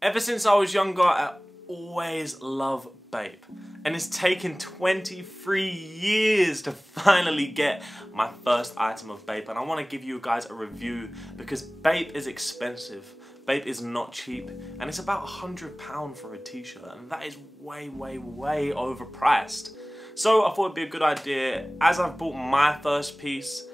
Ever since I was younger, I always loved Bape. And it's taken 23 years to finally get my first item of Bape. And I want to give you guys a review because Bape is expensive. Bape is not cheap and it's about £100 for a t-shirt and that is way, way, way overpriced. So I thought it'd be a good idea, as I've bought my first piece,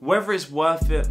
whether it's worth it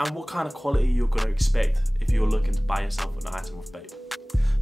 and what kind of quality you're going to expect if you're looking to buy yourself an item of Bape.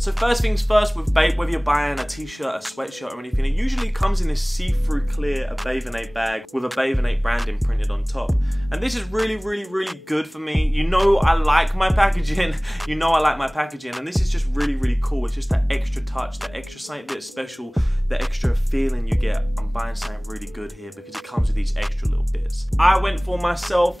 So first things first with Bape, whether you're buying a t-shirt, a sweatshirt or anything, it usually comes in this see-through clear Bathing Ape bag with a Bathing branding printed on top. And this is really, really, really good for me. You know I like my packaging. you know I like my packaging. And this is just really, really cool. It's just that extra touch, that extra something bit special, the extra feeling you get. I'm buying something really good here because it comes with these extra little bits. I went for myself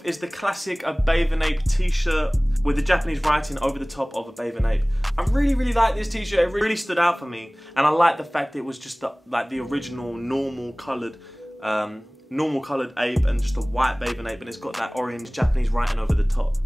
is the classic a Bathing t-shirt with the Japanese writing over the top of a Bathing. I really, really like this t-shirt. It really stood out for me. And I like the fact it was just the, like the original normal coloured um, normal coloured ape and just a white Bathing Ape and it's got that orange Japanese writing over the top.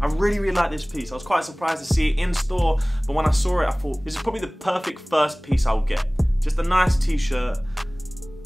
I really, really like this piece. I was quite surprised to see it in store, but when I saw it, I thought this is probably the perfect first piece I'll get. Just a nice t-shirt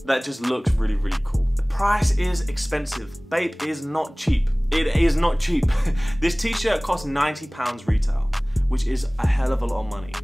that just looks really, really cool. The price is expensive. Bape is not cheap. It is not cheap. this t-shirt costs 90 pounds retail, which is a hell of a lot of money.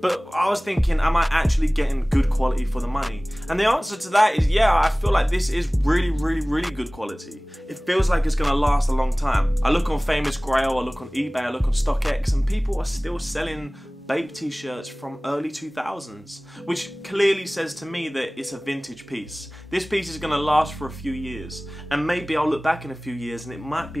But I was thinking, am I actually getting good quality for the money? And the answer to that is yeah, I feel like this is really, really, really good quality. It feels like it's gonna last a long time. I look on Famous Grail, I look on eBay, I look on StockX, and people are still selling Bape t-shirts from early 2000s, which clearly says to me that it's a vintage piece. This piece is gonna last for a few years, and maybe I'll look back in a few years and it might be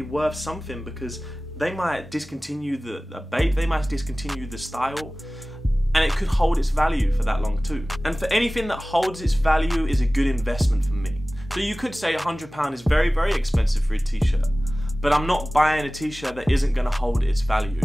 worth something because they might discontinue the, the Bape, they might discontinue the style, and it could hold its value for that long too. And for anything that holds its value is a good investment for me. So you could say £100 is very, very expensive for a t-shirt, but I'm not buying a t-shirt that isn't gonna hold its value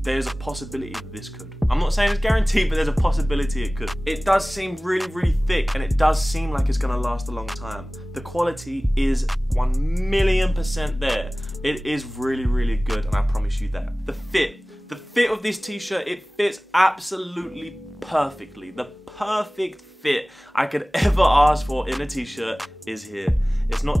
there's a possibility that this could. I'm not saying it's guaranteed, but there's a possibility it could. It does seem really, really thick and it does seem like it's gonna last a long time. The quality is 1 million percent there. It is really, really good and I promise you that. The fit, the fit of this t-shirt, it fits absolutely perfectly. The perfect fit I could ever ask for in a t-shirt is here. It's not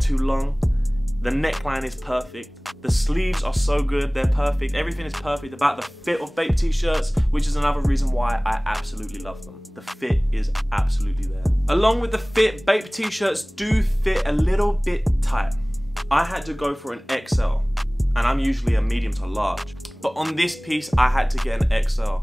too long, the neckline is perfect. The sleeves are so good, they're perfect. Everything is perfect about the fit of Bape t-shirts, which is another reason why I absolutely love them. The fit is absolutely there. Along with the fit, Bape t-shirts do fit a little bit tight. I had to go for an XL, and I'm usually a medium to large. But on this piece, I had to get an XL,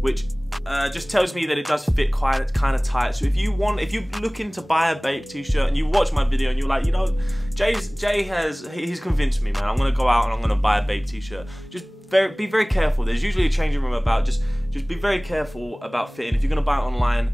which uh, just tells me that it does fit quite kind of tight. So if you want, if you're looking to buy a Bape t-shirt and you watch my video and you're like, you know, Jay's, Jay has, he's convinced me, man. I'm gonna go out and I'm gonna buy a Bape t-shirt. Just very, be very careful. There's usually a changing room about. Just, just be very careful about fitting. If you're gonna buy it online,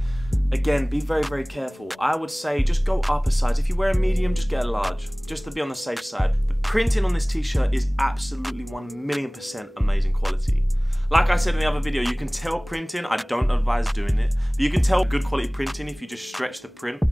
again, be very, very careful. I would say just go up a size. If you wear a medium, just get a large, just to be on the safe side. The printing on this t-shirt is absolutely one million percent amazing quality. Like I said in the other video, you can tell printing, I don't advise doing it, but you can tell good quality printing if you just stretch the print.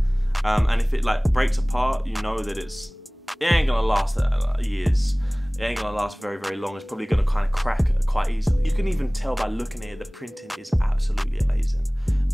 Um, and if it like breaks apart, you know that it's, it ain't gonna last uh, years. It ain't gonna last very, very long. It's probably gonna kind of crack quite easily. You can even tell by looking at it, the printing is absolutely amazing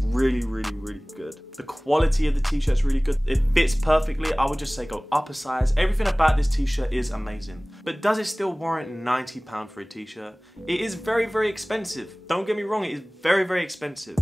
really, really, really good. The quality of the t-shirt is really good. It fits perfectly. I would just say go up a size. Everything about this t-shirt is amazing. But does it still warrant 90 pound for a t-shirt? It is very, very expensive. Don't get me wrong, it is very, very expensive.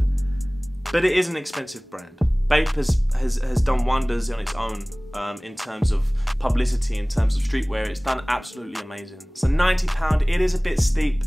But it is an expensive brand. Bape has, has, has done wonders on its own um, in terms of publicity, in terms of streetwear. It's done absolutely amazing. So 90 pound, it is a bit steep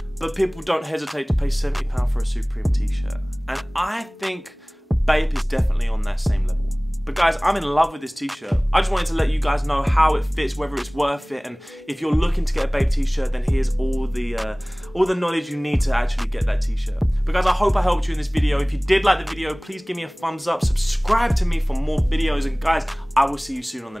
but people don't hesitate to pay £70 for a Supreme t-shirt. And I think Bape is definitely on that same level. But guys, I'm in love with this t-shirt. I just wanted to let you guys know how it fits, whether it's worth it, and if you're looking to get a Bape t-shirt, then here's all the uh, all the knowledge you need to actually get that t-shirt. But guys, I hope I helped you in this video. If you did like the video, please give me a thumbs up, subscribe to me for more videos, and guys, I will see you soon on the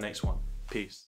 next one. Peace.